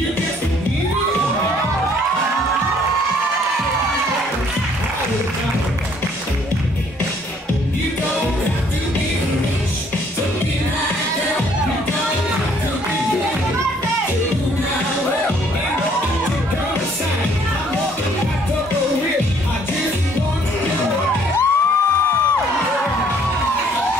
you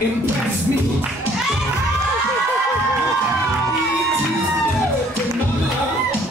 Impress me.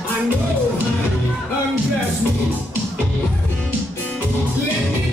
I know, undress me. Let me.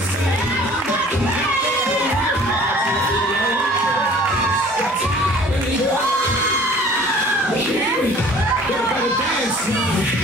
Here we go. Everybody dance now.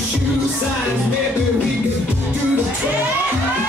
shoe signs, maybe we can do the talk.